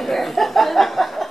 here. okay,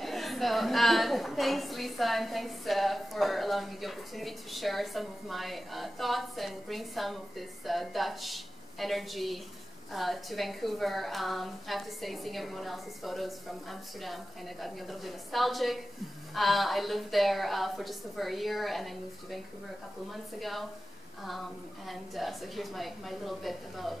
so uh, thanks, Lisa, and thanks uh, for allowing me the opportunity to share some of my uh, thoughts and bring some of this uh, Dutch energy uh, to Vancouver. Um, I have to say, seeing everyone else's photos from Amsterdam kind of got me a little bit nostalgic. Uh, I lived there for just over a year, and I moved to Vancouver a couple months ago. Um, and uh, so here's my, my little bit about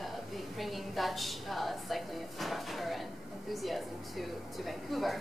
uh, bringing Dutch uh, cycling infrastructure and enthusiasm to, to Vancouver.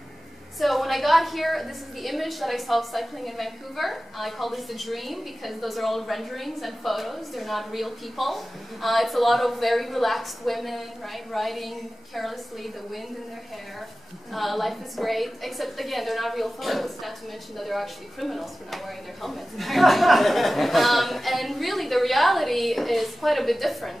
So when I got here, this is the image that I saw of cycling in Vancouver. I call this a dream because those are all renderings and photos. They're not real people. Uh, it's a lot of very relaxed women, right, riding carelessly, the wind in their hair. Uh, life is great, except again, they're not real photos, not to mention that they're actually criminals for not wearing their helmets. um, and really, the reality is quite a bit different.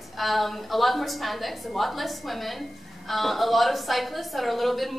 Um, a lot more spandex, a lot less women, uh, a lot of cyclists that are a little bit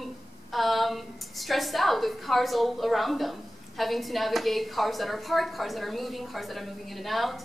um, stressed out with cars all around them, having to navigate cars that are parked, cars that are moving, cars that are moving in and out.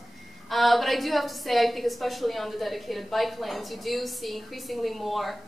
Uh, but I do have to say, I think especially on the dedicated bike lanes, you do see increasingly more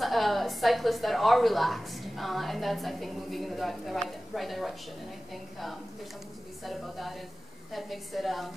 uh, cyclists that are relaxed, uh, and that's, I think, moving in the, the right, right, direction. And I think um, there's something to be said about that, and that makes it um,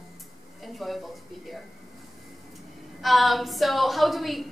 enjoyable to be here. Um, so how do we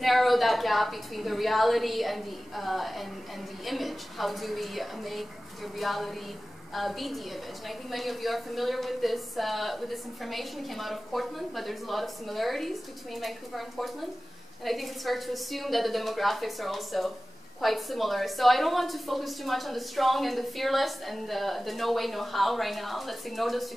narrow that gap between the reality and the, uh, and, and the image? How do we make the reality uh, be the image? And I think many of you are familiar with this, uh, with this information. It came out of Portland, but there's a lot of similarities between Vancouver and Portland. And I think it's fair to assume that the demographics are also quite similar. So I don't want to focus too much on the strong and the fearless and the, the no way, no how right now. Let's ignore those two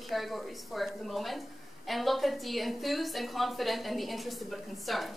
categories for the moment and look at the enthused and confident and the interested but concerned.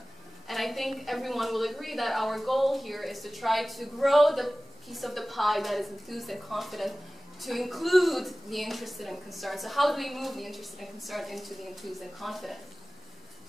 And I think everyone will agree that our goal here is to try to grow the piece of the pie that is enthused and confident to include the interested and concerned. So how do we move the interested and concerned into the enthused and confident?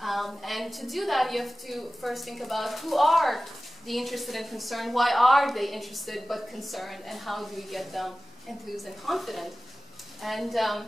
Um, and to do that, you have to first think about who are the interested and concerned, why are they interested but concerned, and how do we get them enthused and confident? And um,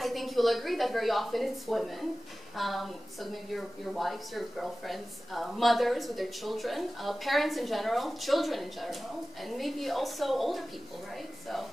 I think you'll agree that very often it's women, um, so maybe your, your wives, your girlfriends, uh, mothers with their children, uh, parents in general, children in general, and maybe also older people, right? So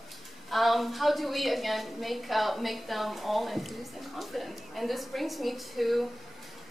um, how do we, again, make, uh, make them all enthused and confident? And this brings me to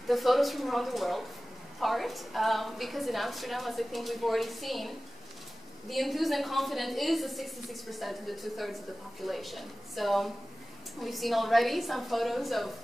the photos from around the world part, um, because in Amsterdam, as I think we've already seen, the enthused and confident is the 66% of the two-thirds of the population. So We've seen already some photos of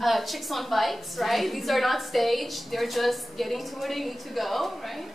uh, chicks on bikes, right? These are not staged. They're just getting to where they need to go, right?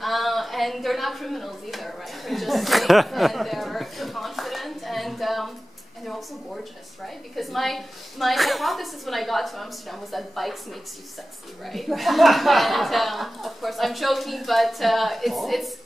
Uh, and they're not criminals either, right? They're just safe and they're confident and um, and they're also gorgeous, right? Because my my hypothesis when I got to Amsterdam was that bikes makes you sexy, right? and um, of course, I'm joking, but uh, it's it's.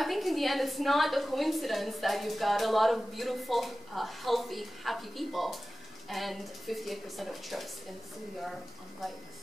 I think in the end, it's not a coincidence that you've got a lot of beautiful, uh, healthy, happy people, and 58% of trips in the city are on bikes,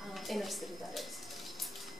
uh, inner city that is.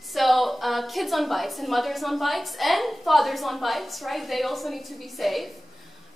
So uh, kids on bikes and mothers on bikes and fathers on bikes, right? They also need to be safe.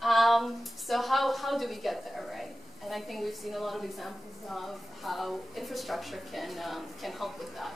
Um, so how, how do we get there, right? And I think we've seen a lot of examples of how infrastructure can, um, can help with that.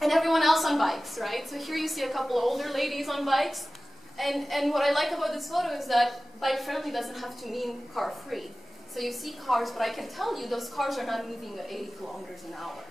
And everyone else on bikes, right? So here you see a couple older ladies on bikes. And, and what I like about this photo is that bike-friendly doesn't have to mean car-free. So you see cars, but I can tell you those cars are not moving at 80 kilometers an hour,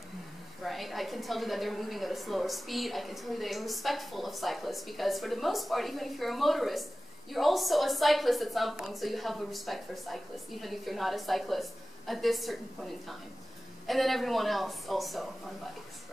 right? I can tell you that they're moving at a slower speed. I can tell you they're respectful of cyclists because for the most part, even if you're a motorist, you're also a cyclist at some point, so you have a respect for cyclists, even if you're not a cyclist at this certain point in time. And then everyone else also on bikes, right?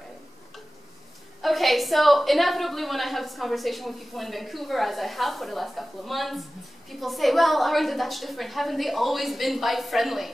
Okay, so inevitably when I have this conversation with people in Vancouver, as I have for the last couple of months, people say, well, aren't the Dutch different? Haven't they always been bike-friendly?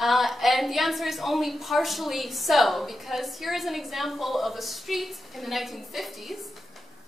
Uh, and the answer is only partially so, because here is an example of a street in the 1950s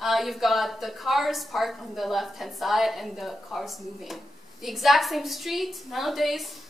uh, you've got the cars parked on the left-hand side and the cars moving. The exact same street nowadays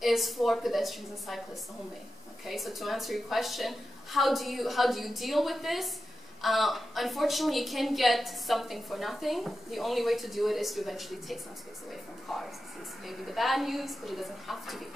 is for pedestrians and cyclists only. Okay, so to answer your question, how do you, how do you deal with this? Uh, unfortunately, you can't get something for nothing. The only way to do it is to eventually take some space away from cars. This is maybe the bad news, but it doesn't have to be.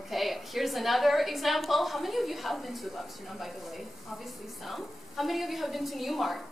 Okay, here's another example. How many of you have been to Amsterdam, by the way? Obviously some. How many of you have been to Nieuwmarkt?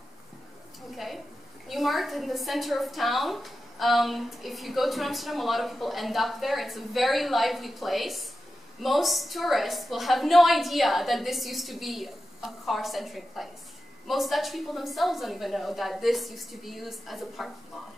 Okay. Nieuwmarkt in the center of town. Um, if you go to Amsterdam, a lot of people end up there. It's a very lively place. Most tourists will have no idea that this used to be a car-centric place. Most Dutch people themselves don't even know that this used to be used as a parking lot.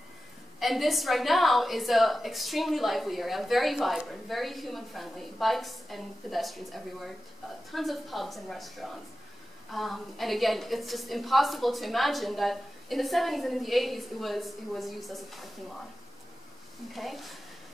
And this right now is an extremely lively area, very vibrant, very human-friendly, bikes and pedestrians everywhere, uh, tons of pubs and restaurants. Um, and again, it's just impossible to imagine that in the 70s and in the 80s it was, it was used as a parking lot. Okay?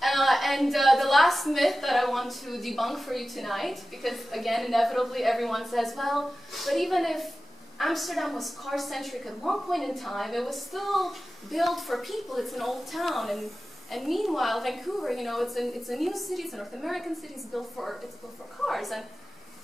Uh, and uh, the last myth that I want to debunk for you tonight, because again, inevitably everyone says, well, but even if Amsterdam was car-centric at one point in time. It was still built for people. It's an old town, and and meanwhile, Vancouver, you know, it's an it's a new city. It's a North American city. It's built for it's built for cars, and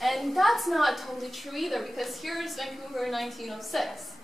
and that's not totally true either. Because here's Vancouver in 1906,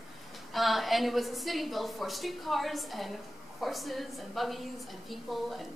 uh, and it was a city built for streetcars and horses and buggies and people and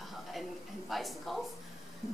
uh, and, and bicycles.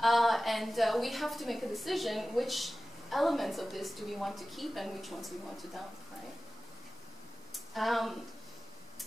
Uh, and uh, we have to make a decision which elements of this do we want to keep and which ones we want to dump, right? Um,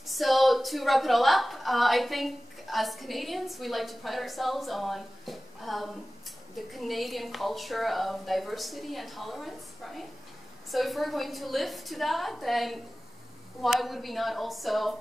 so to wrap it all up, uh, I think as Canadians, we like to pride ourselves on um, the Canadian culture of diversity and tolerance, right? So if we're going to live to that, then why would we not also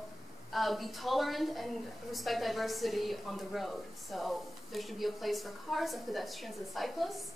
uh, be tolerant and respect diversity on the road? So there should be a place for cars and pedestrians and cyclists.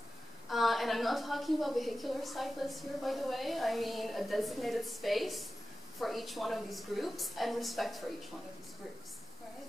Uh, and I'm not talking about vehicular cyclists here, by the way. I mean a designated space for each one of these groups and respect for each one of these groups. Right?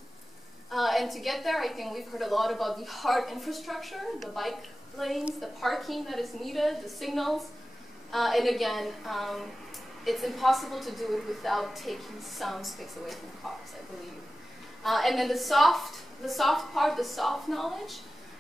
Uh, and to get there, I think we've heard a lot about the hard infrastructure, the bike lanes, the parking that is needed, the signals. Uh, and again, um, it's impossible to do it without taking some space away from cars, I believe. Uh, and then the soft, the soft part, the soft knowledge,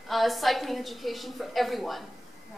uh, cycling education for everyone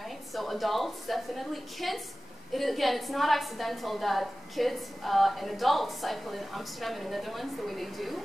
right? So adults, definitely. Kids, it, again, it's not accidental that kids uh, and adults cycle in Amsterdam and the Netherlands the way they do.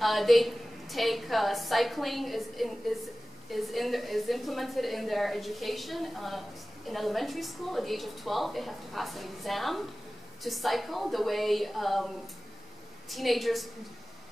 Uh, they take uh, cycling is, in, is, is, in the, is implemented in their education. Uh, in elementary school, at the age of 12, they have to pass an exam to cycle the way um, teenagers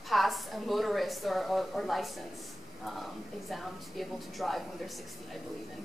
pass a motorist or, or, or license um, exam to be able to drive when they're 16, I believe in.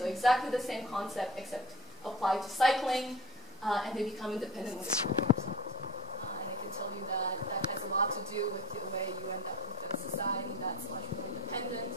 So exactly the same concept except applied to cycling, uh, and they become independent uh, And I can tell you that that has a lot to do with the way you end up with a society that's much more independent,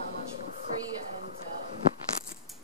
uh, much more free, and um,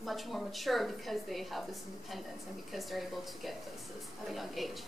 much more mature because they have this independence and because they're able to get places at a young age.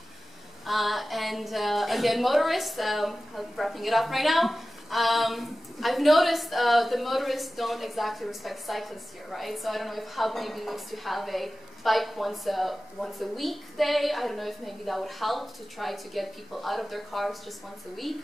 Uh, and uh, again, motorists, um, wrapping it up right now. Um, I've noticed uh, the motorists don't exactly respect cyclists here, right? So I don't know if Hub maybe needs to have a bike once a once a week day. I don't know if maybe that would help to try to get people out of their cars just once a week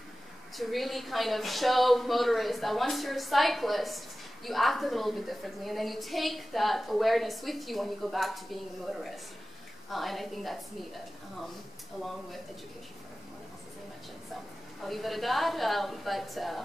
to really kind of show motorists that once you're a cyclist, you act a little bit differently, and then you take that awareness with you when you go back to being a motorist. Uh, and I think that's needed, um, along with education for everyone else, as I mentioned. So. I'll leave it at that. Um, but uh,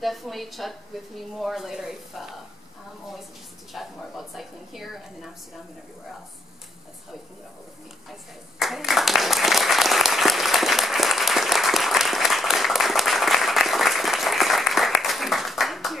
definitely chat with me more later if uh, I'm always interested to chat more about cycling here and in Amsterdam and everywhere else. That's how you can get a hold of me. Thanks, guys.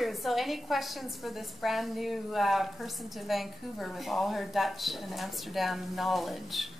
You. So any questions for this brand new uh, person to Vancouver with all her Dutch and Amsterdam knowledge?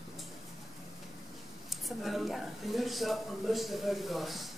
Somebody, um, yeah. It looks up on most of the photographs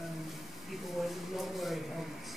um, people were not wearing helmets.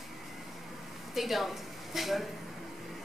They don't. Is that,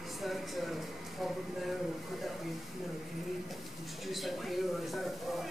is that a problem there, or could that be, you know, can we introduce that here, or is that a problem?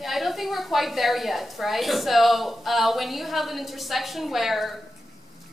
Yeah, I don't think we're quite there yet, right? so uh, when you have an intersection where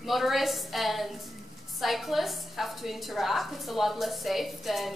motorists and cyclists have to interact, it's a lot less safe than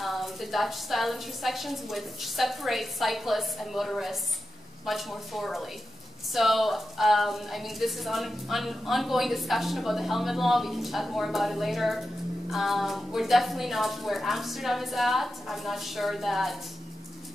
um, the Dutch-style intersections, which separate cyclists and motorists much more thoroughly. So, um, I mean, this is an on, on, ongoing discussion about the helmet law. We can chat more about it later. Um, we're definitely not where Amsterdam is at. I'm not sure that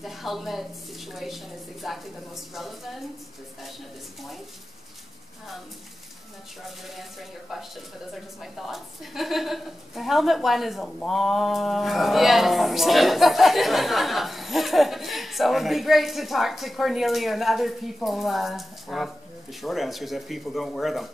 the helmet situation is exactly the most relevant discussion at this point. I'm not sure I'm really answering your question, but those are just my thoughts. the helmet one is a long yes. Yes. so it would be great to talk to Cornelia and other people, uh, Well, the short answer is that people don't wear them,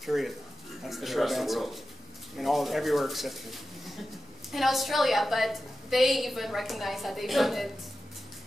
period. That's the short Across the answer. In all, everywhere except here. in Australia, but they even recognize that they've done it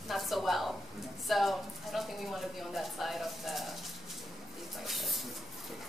not so well. So I don't think we want to be on that side of the, the equation.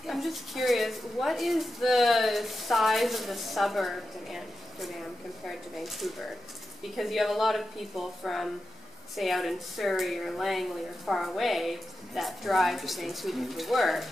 I'm just curious, what is the size of the suburbs in Amsterdam compared to Vancouver? Because you have a lot of people from, say, out in Surrey or Langley or far away that drive to Vancouver to work,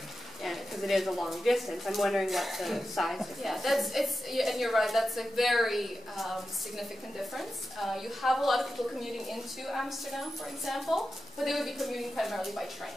and because it is a long distance, I'm wondering what the size difference. Yeah, that's it's and you're right. That's a very um, significant difference. Uh, you have a lot of people commuting into Amsterdam, for example, but they would be commuting primarily by train.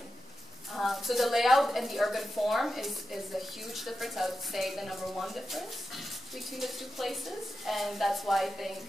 Um, so the layout and the urban form is, is a huge difference. I would say the number one difference between the two places, and that's why I think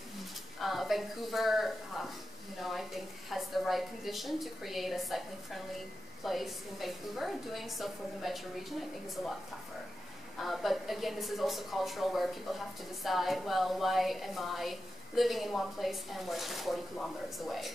uh, Vancouver, uh, you know, I think has the right condition to create a cycling-friendly place in Vancouver. Doing so for the metro region, I think, is a lot tougher. Uh, but again, this is also cultural, where people have to decide, well, why am I living in one place and working 40 kilometers away?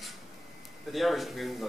But the average commute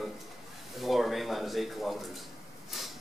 in the, lower mainland is eight kilometers.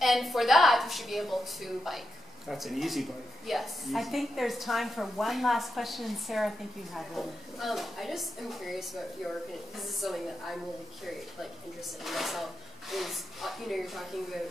And for that, you should be able to bike. That's an easy bike. Yes. I think there's time for one last question, and Sarah, I think you had one. Um, I just am curious about your opinion. This is something that I'm really curious, like interested in myself. Is uh, you know you're talking about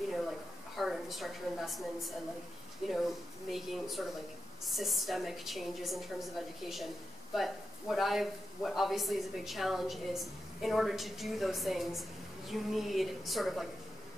you know like hard infrastructure investments and like you know making sort of like systemic changes in terms of education. But what I've what obviously is a big challenge is in order to do those things, you need sort of like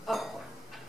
a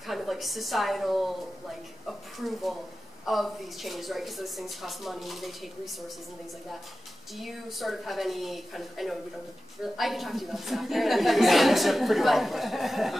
kind of like societal like approval of these changes, right? Because those things cost money, they take resources and things like that. Do you sort of have any kind of? I know we don't. Really, I can talk to you about this after. Pretty long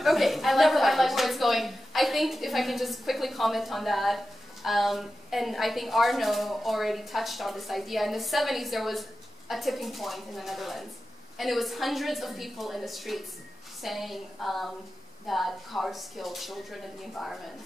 okay, I like, I like where it's going. I think if I can just quickly comment on that, um, and I think Arno already touched on this idea. In the 70s, there was a tipping point in the Netherlands, and it was hundreds of people in the streets saying um, that cars kill children and the environment,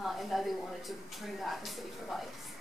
uh, and that they wanted to bring back a city for bikes.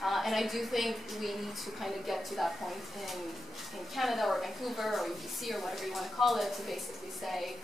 Uh, and I do think we need to kind of get to that point in, in Canada or Vancouver or UBC or whatever you want to call it to basically say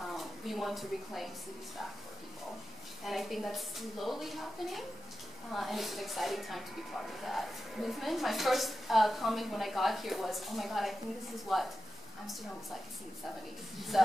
um, we want to reclaim cities back for people. And I think that's slowly happening. Uh, and it's an exciting time to be part of that movement. My first uh, comment when I got here was, "Oh my God, I think this is what Amsterdam was like in the '70s." So,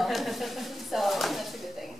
so that's a good thing.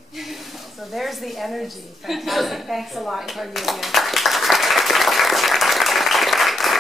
So there's the energy. Fantastic. Thanks a lot, Cornelia.